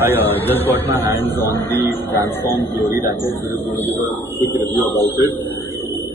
I uh, just got my hands on the Transform Glory racket, so just going to give a quick review about it.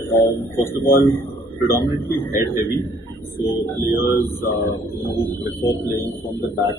Um, first of all, predominantly head heavy, so players uh, you know, who prefer playing from the back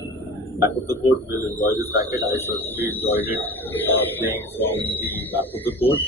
back of the court will enjoy this racket. I certainly enjoyed it uh, playing from the back of the court.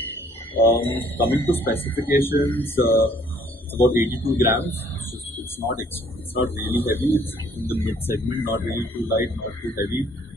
Um, coming to specifications, uh, it's about 82 grams. It's, just, it's not it's not really heavy. It's in the mid segment, not really too light, not too heavy.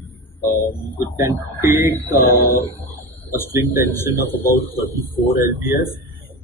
Um, it can take uh, a string tension of about 34 lbs,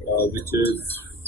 uh, which is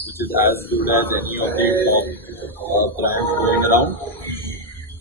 which is as good as any of the top uh, brands going around.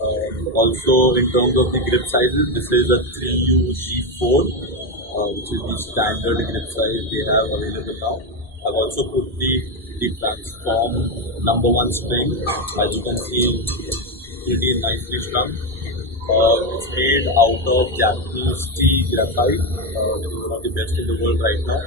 Um, also, in terms of the grip sizes, this is a 3UG4, uh, which is the standard grip size they have available now. I've also put the the Transform number one string, as you can see, pretty nicely strung. Uh, made out of Japanese tea graphite, uh, which is one of the best in the world right now.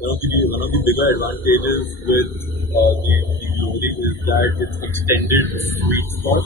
One of the one of the bigger advantages with uh, the, the Glory is that it's extended sweet spot.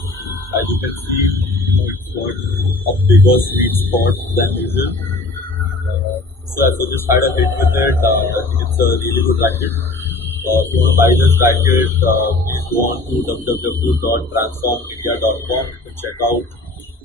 As you can see, you know, it's got a bigger sweet spot than usual. Uh, so I just had a hit with it. Uh, I think it's a really good racket. Uh, if you want to buy this racket, uh, please go on to www.transformindia.com and check out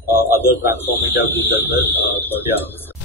other Transform India goods as well. Uh, but yeah.